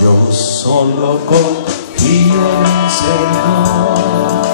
Yo solo confío en el Señor,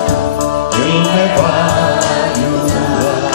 Él me va a ayudar.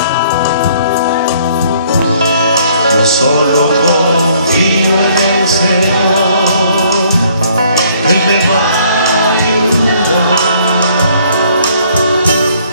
Yo solo confío en el Señor, Él me va a ayudar.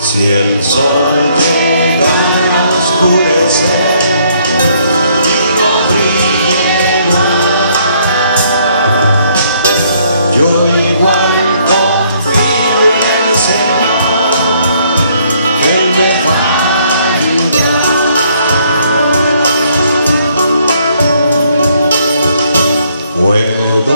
Si el sol llegara a oscurecer,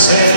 say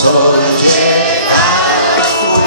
solo llegarás por